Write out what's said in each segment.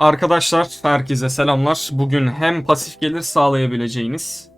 Arkadaşlar herkese selamlar. Bugün hem pasif gelir sağlayabileceğiniz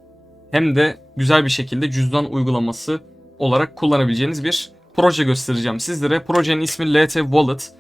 hem de güzel bir şekilde cüzdan uygulaması olarak kullanabileceğiniz bir proje göstereceğim sizlere. Projenin ismi LT Wallet.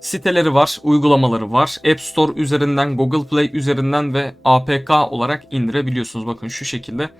Siteleri var, uygulamaları var. App Store üzerinden, Google Play üzerinden ve APK olarak indirebiliyorsunuz. Bakın şu şekilde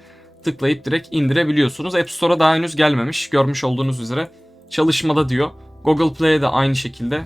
tıklayıp direkt indirebiliyorsunuz. App Store'a daha henüz gelmemiş. Görmüş olduğunuz üzere çalışmada diyor. Google Play'e de aynı şekilde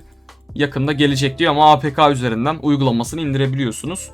yakında gelecek diyor ama APK üzerinden uygulamasını indirebiliyorsunuz.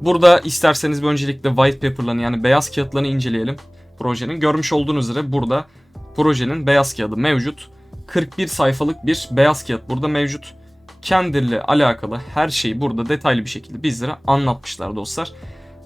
Burada isterseniz bir öncelikle white paper'larını yani beyaz kağıtlarını inceleyelim projenin. Görmüş olduğunuz üzere burada projenin beyaz kağıdı mevcut. 41 sayfalık bir beyaz kağıt burada mevcut. Kendiyle alakalı her şeyi burada detaylı bir şekilde bizlere anlatmışlar dostlar.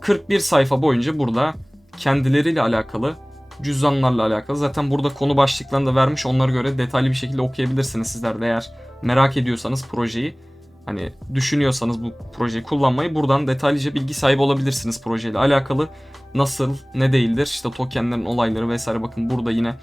41 sayfa boyunca burada kendileriyle alakalı cüzdanlarla alakalı. Zaten burada konu başlıklarını da vermiş. Onlara göre detaylı bir şekilde okuyabilirsiniz sizler de eğer merak ediyorsanız projeyi. Hani düşünüyorsanız bu projeyi kullanmayı buradan detaylıca bilgi sahibi olabilirsiniz projeyle alakalı. Nasıl, ne değildir, işte tokenlerin olayları vesaire bakın burada yine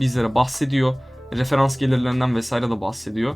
bizlere bahsediyor. Referans gelirlerinden vesaire de bahsediyor.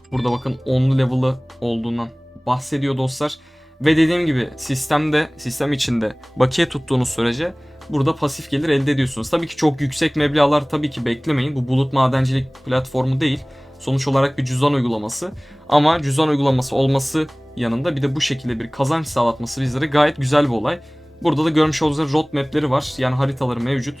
Burada bakın 10'lu level'ı olduğundan bahsediyor dostlar. Ve dediğim gibi sistemde, sistem içinde bakiye tuttuğunuz sürece burada pasif gelir elde ediyorsunuz. Tabii ki çok yüksek meblağlar tabii ki beklemeyin. Bu bulut madencilik platformu değil. Sonuç olarak bir cüzdan uygulaması. Ama cüzdan uygulaması olması yanında bir de bu şekilde bir kazanç sağlatması bizlere gayet güzel bir olay. Burada da görmüş olduğunuz roadmap'leri var. Yani haritaları mevcut.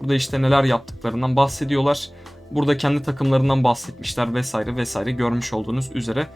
Burada işte neler yaptıklarından bahsediyorlar. Burada kendi takımlarından bahsetmişler vesaire vesaire görmüş olduğunuz üzere.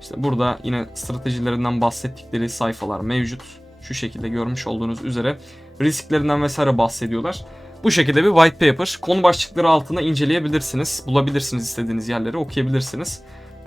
İşte burada yine stratejilerinden bahsettikleri sayfalar mevcut. Şu şekilde görmüş olduğunuz üzere risklerinden vesaire bahsediyorlar. Bu şekilde bir white paper. Konu başlıkları altında inceleyebilirsiniz. Bulabilirsiniz istediğiniz yerleri okuyabilirsiniz.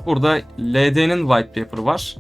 Burada LD'nin white paper var.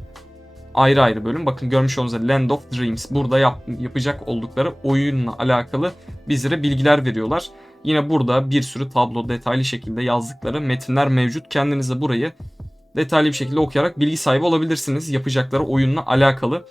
Ayrı ayrı bölüm. Bakın görmüş olduğunuz üzere Land of Dreams. Burada yap, yapacak oldukları oyunla alakalı bizlere bilgiler veriyorlar. Yine burada bir sürü tablo detaylı şekilde yazdıkları metinler mevcut. Kendiniz de burayı detaylı bir şekilde okuyarak bilgi sahibi olabilirsiniz yapacakları oyunla alakalı.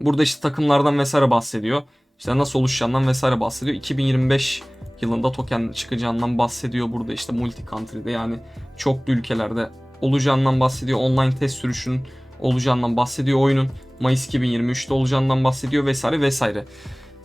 Burada işte takımlardan vesaire bahsediyor. İşte nasıl oluşacağından vesaire bahsediyor. 2025 yılında token çıkacağından bahsediyor burada işte multi country'de yani çoklu ülkelerde olacağından bahsediyor. Online test sürüşünün olacağından bahsediyor oyunun. Mayıs 2023'te olacağından bahsediyor vesaire vesaire.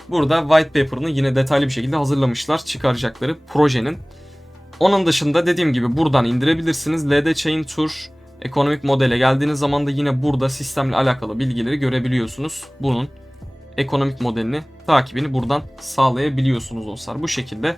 Burada white paper'ını yine detaylı bir şekilde hazırlamışlar çıkaracakları projenin. Onun dışında dediğim gibi buradan indirebilirsiniz. LD Chain Tour ekonomik modele geldiğiniz zaman da yine burada sistemle alakalı bilgileri görebiliyorsunuz. Bunun ekonomik modelini takibini buradan sağlayabiliyorsunuz dostlar. Bu şekilde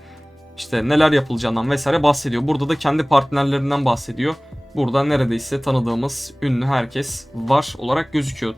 işte neler yapılacağından vesaire bahsediyor. Burada da kendi partnerlerinden bahsediyor. Burada neredeyse tanıdığımız ünlü herkes var olarak gözüküyor.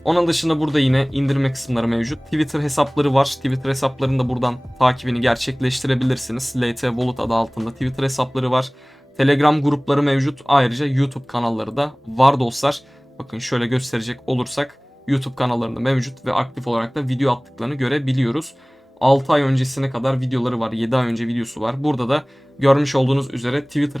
Onun dışında burada yine indirme kısımları mevcut. Twitter hesapları var. Twitter hesaplarını da buradan takibini gerçekleştirebilirsiniz. LT Wallet adı altında Twitter hesapları var. Telegram grupları mevcut. Ayrıca YouTube kanalları da var dostlar. Bakın şöyle gösterecek olursak YouTube kanallarında mevcut ve aktif olarak da video attıklarını görebiliyoruz. 6 ay öncesine kadar videoları var. 7 ay önce videosu var. Burada da görmüş olduğunuz üzere Twitter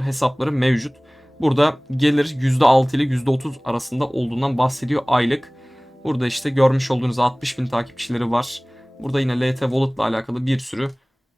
hesapları mevcut. Burada gelir %6 ile %30 arasında olduğundan bahsediyor aylık. Burada işte görmüş olduğunuz 60 bin takipçileri var. Burada yine LT Wallet ile alakalı bir sürü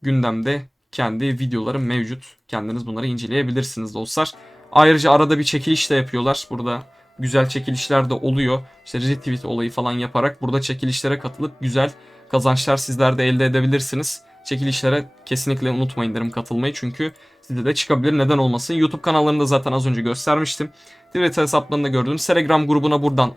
gündemde kendi videoları mevcut. Kendiniz bunları inceleyebilirsiniz dostlar. Ayrıca arada bir çekiliş de yapıyorlar. Burada güzel çekilişler de oluyor. İşte retweet olayı falan yaparak burada çekilişlere katılıp güzel kazançlar sizler de elde edebilirsiniz. Çekilişlere kesinlikle unutmayın derim katılmayı çünkü size de çıkabilir neden olmasın. YouTube kanallarında zaten az önce göstermiştim. Twitter hesaplarında gördüğünüz Telegram grubuna buradan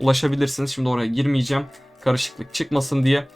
ulaşabilirsiniz. Şimdi oraya girmeyeceğim karışıklık çıkmasın diye.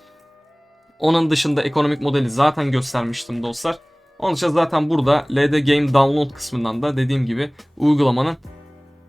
Onun dışında ekonomik modeli zaten göstermiştim dostlar. Onun için zaten burada LD Game Download kısmından da dediğim gibi uygulamanın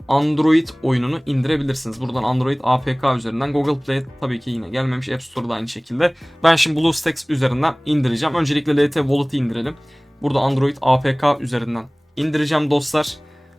Android oyununu indirebilirsiniz. Buradan Android APK üzerinden Google Play tabii ki yine gelmemiş. App Store'da aynı şekilde. Ben şimdi BlueStacks üzerinden indireceğim. Öncelikle LT Wallet'ı indirelim. Burada Android APK üzerinden indireceğim dostlar.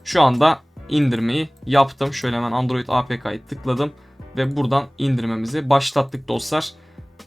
Şu anda indirmeyi yaptım. Şöyle hemen Android APK'yı tıkladım ve buradan indirmemizi başlattık dostlar.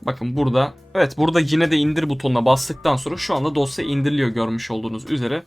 Bakın burada evet burada yine de indir butonuna bastıktan sonra şu anda dosya indiriliyor görmüş olduğunuz üzere.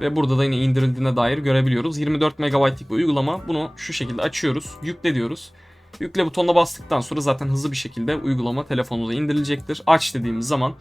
Ve burada da yine indirildiğine dair görebiliyoruz. 24 MB'lik bir uygulama. Bunu şu şekilde açıyoruz. Yükle diyoruz. Yükle butonuna bastıktan sonra zaten hızlı bir şekilde uygulama telefonunuza indirilecektir. Aç dediğimiz zaman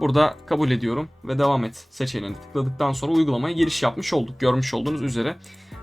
burada kabul ediyorum ve devam et seçeneğini tıkladıktan sonra uygulamaya giriş yapmış olduk. Görmüş olduğunuz üzere.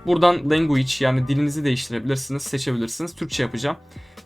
Buradan language yani dilinizi değiştirebilirsiniz, seçebilirsiniz. Türkçe yapacağım.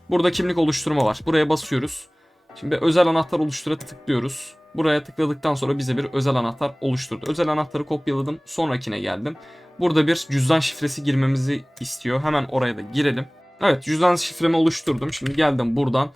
Burada kimlik oluşturma var. Buraya basıyoruz. Şimdi özel anahtar oluştura tıklıyoruz. Buraya tıkladıktan sonra bize bir özel anahtar oluşturdu. Özel anahtarı kopyaladım. Sonrakine geldim. Burada bir cüzdan şifresi girmemizi istiyor. Hemen oraya da girelim. Evet cüzdan şifremi oluşturdum. Şimdi geldim buradan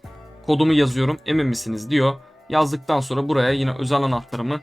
kodumu yazıyorum. Emin misiniz diyor. Yazdıktan sonra buraya yine özel anahtarımı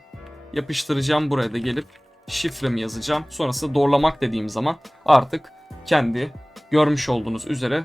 yapıştıracağım. Buraya da gelip şifremi yazacağım. Sonrasında doğrulamak dediğim zaman artık kendi görmüş olduğunuz üzere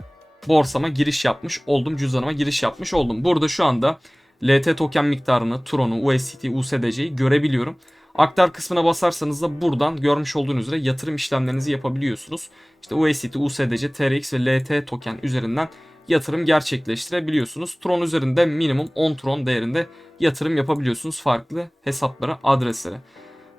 borsama giriş yapmış oldum. Cüzdanıma giriş yapmış oldum. Burada şu anda LT token miktarını, Tron'u, USDT, USDC'yi görebiliyorum. Aktar kısmına basarsanız da buradan görmüş olduğunuz üzere yatırım işlemlerinizi yapabiliyorsunuz. İşte USDT, USDC, TRX ve LT token üzerinden yatırım gerçekleştirebiliyorsunuz. Tron üzerinde minimum 10 Tron değerinde yatırım yapabiliyorsunuz farklı hesaplara, adreslere.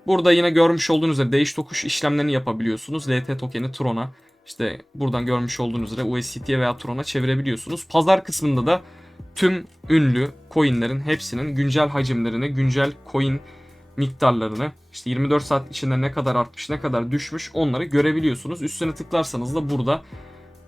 Burada yine görmüş olduğunuz üzere değiş tokuş işlemlerini yapabiliyorsunuz. LT tokeni Tron'a işte buradan görmüş olduğunuz üzere USDT'ye veya Tron'a çevirebiliyorsunuz. Pazar kısmında da tüm ünlü coinlerin hepsinin güncel hacimlerini, güncel coin miktarlarını işte 24 saat içinde ne kadar artmış ne kadar düşmüş onları görebiliyorsunuz. Üstüne tıklarsanız da burada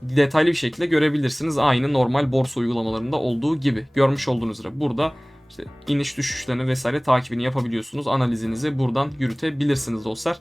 detaylı bir şekilde görebilirsiniz. Aynı normal borsa uygulamalarında olduğu gibi. Görmüş olduğunuz üzere burada işte iniş düşüşlerini vesaire takibini yapabiliyorsunuz. Analizinizi buradan yürütebilirsiniz dostlar.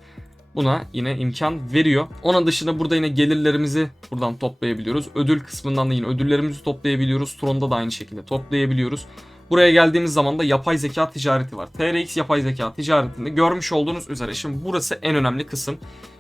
Buna yine imkan veriyor. Onun dışında burada yine gelirlerimizi buradan toplayabiliyoruz. Ödül kısmından da yine ödüllerimizi toplayabiliyoruz. Tron'da da aynı şekilde toplayabiliyoruz. Buraya geldiğimiz zaman da yapay zeka ticareti var. TRX yapay zeka ticaretinde görmüş olduğunuz üzere şimdi burası en önemli kısım.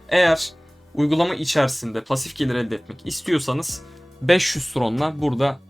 Eğer uygulama içerisinde pasif gelir elde etmek istiyorsanız 500 Tron'la burada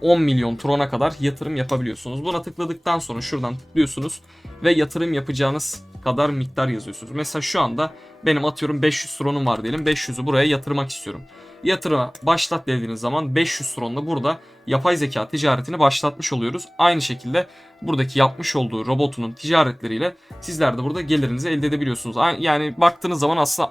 10 milyon Tron'a kadar yatırım yapabiliyorsunuz. Buna tıkladıktan sonra şuradan tıklıyorsunuz ve yatırım yapacağınız kadar miktar yazıyorsunuz. Mesela şu anda benim atıyorum 500 Tron'um var diyelim. 500'ü buraya yatırmak istiyorum. Yatırıma başlat dediğiniz zaman 500 Tron'la burada yapay zeka ticaretini başlatmış oluyoruz. Aynı şekilde buradaki yapmış olduğu robotunun ticaretleriyle sizler de burada gelirinizi elde edebiliyorsunuz. Yani baktığınız zaman aslında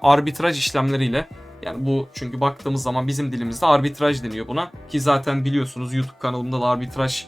arbitraj işlemleriyle yani bu çünkü baktığımız zaman bizim dilimizde arbitraj deniyor buna. Ki zaten biliyorsunuz YouTube kanalımda da arbitraj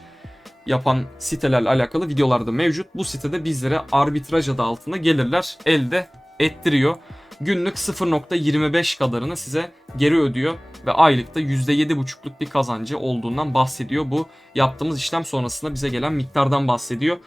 yapan sitelerle alakalı videolar da mevcut. Bu sitede bizlere arbitraj adı altında gelirler elde ettiriyor. Günlük 0.25 kadarını size geri ödüyor ve aylıkta %7.5'luk bir kazancı olduğundan bahsediyor. Bu yaptığımız işlem sonrasında bize gelen miktardan bahsediyor.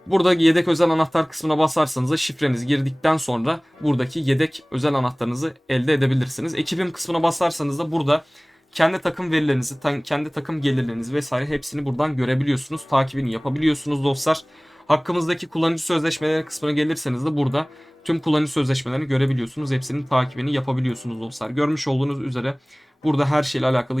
Burada yedek özel anahtar kısmına basarsanız da şifrenizi girdikten sonra buradaki yedek özel anahtarınızı elde edebilirsiniz. Ekibim kısmına basarsanız da burada kendi takım verilerinizi, kendi takım gelirlerinizi vesaire hepsini buradan görebiliyorsunuz. Takibini yapabiliyorsunuz dostlar. Hakkımızdaki kullanıcı sözleşmeleri kısmına gelirseniz de burada tüm kullanıcı sözleşmelerini görebiliyorsunuz. Hepsinin takibini yapabiliyorsunuz dostlar. Görmüş olduğunuz üzere burada her şeyle alakalı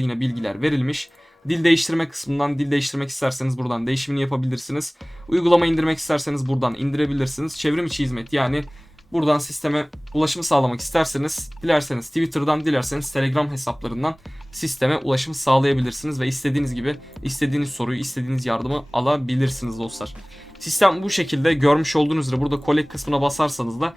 yine bilgiler verilmiş. Dil değiştirme kısmından dil değiştirmek isterseniz buradan değişimini yapabilirsiniz. Uygulama indirmek isterseniz buradan indirebilirsiniz. Çevrim içi hizmet yani buradan sisteme ulaşımı sağlamak isterseniz dilerseniz Twitter'dan dilerseniz Telegram hesaplarından sisteme ulaşım sağlayabilirsiniz ve istediğiniz gibi istediğiniz soruyu istediğiniz yardımı alabilirsiniz dostlar. Sistem bu şekilde görmüş olduğunuz üzere burada collect kısmına basarsanız da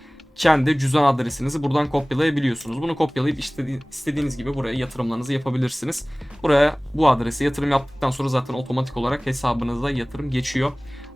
kendi cüzdan adresinizi buradan kopyalayabiliyorsunuz. Bunu kopyalayıp istedi istediğiniz gibi buraya yatırımlarınızı yapabilirsiniz. Buraya bu adrese yatırım yaptıktan sonra zaten otomatik olarak hesabınıza yatırım geçiyor.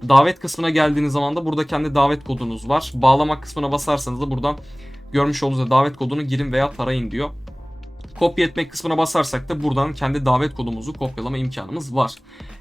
Davet kısmına geldiğiniz zaman da burada kendi davet kodunuz var. Bağlamak kısmına basarsanız da buradan görmüş olduğunuz davet kodunu girin veya tarayın diyor. Kopya etmek kısmına basarsak da buradan kendi davet kodumuzu kopyalama imkanımız var.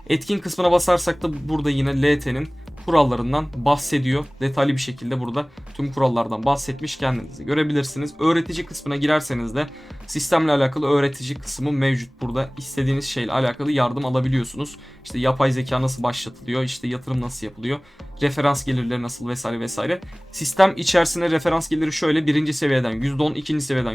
Etkin kısmına basarsak da burada yine LT'nin kurallarından bahsediyor. Detaylı bir şekilde burada tüm kurallardan bahsetmiş kendinizi görebilirsiniz. Öğretici kısmına girerseniz de sistemle alakalı öğretici kısmı mevcut burada. İstediğiniz şeyle alakalı yardım alabiliyorsunuz. İşte yapay zeka nasıl başlatılıyor, işte yatırım nasıl yapılıyor, referans gelirleri nasıl vesaire vesaire. Sistem içerisinde referans geliri şöyle birinci seviyeden %10, ikinci seviyeden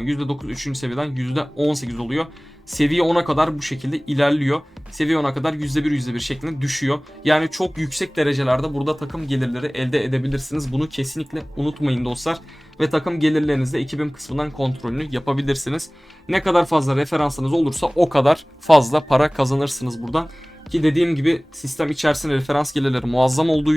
%9, üçüncü seviyeden %18 oluyor. Seviye 10'a kadar bu şekilde ilerliyor. Seviye 10'a kadar %1 %1 şeklinde düşüyor. Yani çok yüksek derecelerde burada takım gelirleri elde edebilirsiniz. Bunu kesinlikle unutmayın dostlar. Ve takım gelirlerinizde ekibim kısmından kontrolünü yapabilirsiniz. Ne kadar fazla referansınız olursa o kadar fazla para kazanırsınız buradan. Ki dediğim gibi sistem içerisinde referans gelirleri muazzam olduğu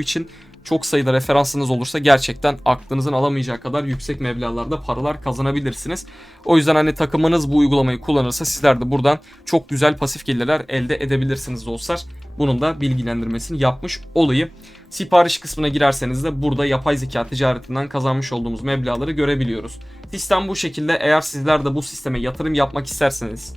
için çok sayıda referansınız olursa gerçekten aklınızın alamayacağı kadar yüksek meblağlarda paralar kazanabilirsiniz. O yüzden hani takımınız bu uygulamayı kullanırsa sizler de buradan çok güzel pasif gelirler elde edebilirsiniz dostlar. Bunun da bilgilendirmesini yapmış olayım. Sipariş kısmına girerseniz de burada yapay zeka ticaretinden kazanmış olduğumuz meblağları görebiliyoruz. Sistem bu şekilde eğer sizler de bu sisteme yatırım yapmak isterseniz,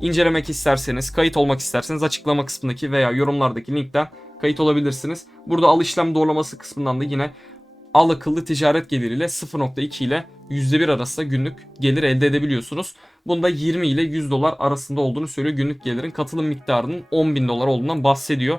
incelemek isterseniz, kayıt olmak isterseniz açıklama kısmındaki veya yorumlardaki linkten kayıt olabilirsiniz. Burada al işlem doğrulaması kısmından da yine al akıllı ticaret geliriyle 0.2 ile %1 arasında günlük gelir elde edebiliyorsunuz. Bunda 20 ile 100 dolar arasında olduğunu söylüyor günlük gelirin. Katılım miktarının 10 bin dolar olduğundan bahsediyor.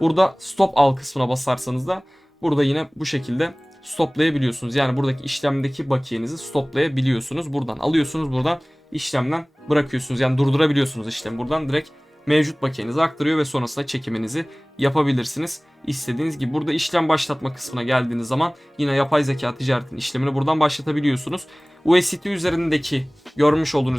Burada stop al kısmına basarsanız da burada yine bu şekilde stoplayabiliyorsunuz. Yani buradaki işlemdeki bakiyenizi stoplayabiliyorsunuz. Buradan alıyorsunuz buradan işlemden bırakıyorsunuz. Yani durdurabiliyorsunuz işlemi buradan direkt mevcut bakiyenizi aktarıyor ve sonrasında çekiminizi yapabilirsiniz. İstediğiniz gibi burada işlem başlatma kısmına geldiğiniz zaman yine yapay zeka ticaretinin işlemini buradan başlatabiliyorsunuz. USDT üzerindeki görmüş olduğunuz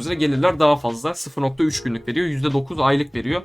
üzere gelirler daha fazla. 0.3 günlük veriyor. %9 aylık veriyor.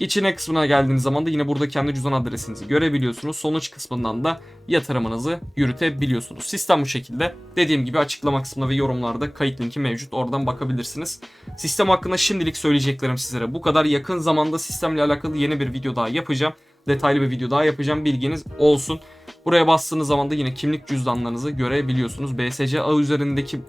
İçine kısmına geldiğiniz zaman da yine burada kendi cüzdan adresinizi görebiliyorsunuz. Sonuç kısmından da yatırımınızı yürütebiliyorsunuz. Sistem bu şekilde. Dediğim gibi açıklama kısmında ve yorumlarda kayıt linki mevcut. Oradan bakabilirsiniz. Sistem hakkında şimdilik söyleyeceklerim sizlere bu kadar. Yakın zamanda sistemle alakalı yeni bir video daha yapacağım. Detaylı bir video daha yapacağım. Bilginiz olsun. Buraya bastığınız zaman da yine kimlik cüzdanlarınızı görebiliyorsunuz. BSC ağ üzerindeki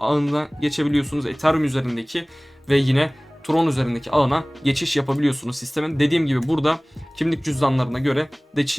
ağına geçebiliyorsunuz. Ethereum üzerindeki ve yine Tron üzerindeki ağına geçiş yapabiliyorsunuz sistemin. Dediğim gibi burada kimlik cüzdanlarına göre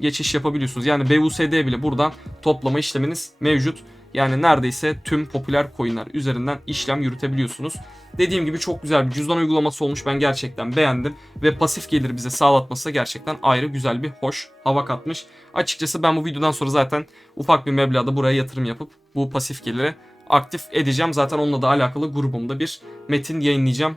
geçiş yapabiliyorsunuz. Yani BUSD bile buradan toplama işleminiz mevcut. Yani neredeyse tüm popüler coinler üzerinden işlem yürütebiliyorsunuz. Dediğim gibi çok güzel bir cüzdan uygulaması olmuş. Ben gerçekten beğendim. Ve pasif gelir bize sağlatması gerçekten ayrı güzel bir hoş hava katmış. Açıkçası ben bu videodan sonra zaten ufak bir meblağda buraya yatırım yapıp bu pasif geliri aktif edeceğim. Zaten onunla da alakalı grubumda bir metin yayınlayacağım.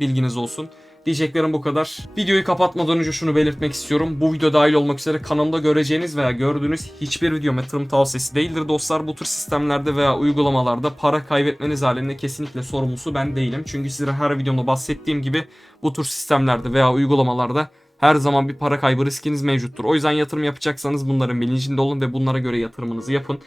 Bilginiz olsun. Diyeceklerim bu kadar. Videoyu kapatmadan önce şunu belirtmek istiyorum. Bu video dahil olmak üzere kanalımda göreceğiniz veya gördüğünüz hiçbir video yatırım tavsiyesi değildir dostlar. Bu tür sistemlerde veya uygulamalarda para kaybetmeniz halinde kesinlikle sorumlusu ben değilim. Çünkü sizlere her videomda bahsettiğim gibi bu tür sistemlerde veya uygulamalarda her zaman bir para kaybı riskiniz mevcuttur. O yüzden yatırım yapacaksanız bunların bilincinde olun ve bunlara göre yatırımınızı yapın.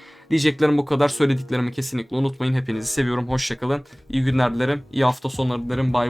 Diyeceklerim bu kadar. Söylediklerimi kesinlikle unutmayın. Hepinizi seviyorum. Hoşçakalın. İyi günler dilerim. İyi hafta sonları dilerim. Bay bay.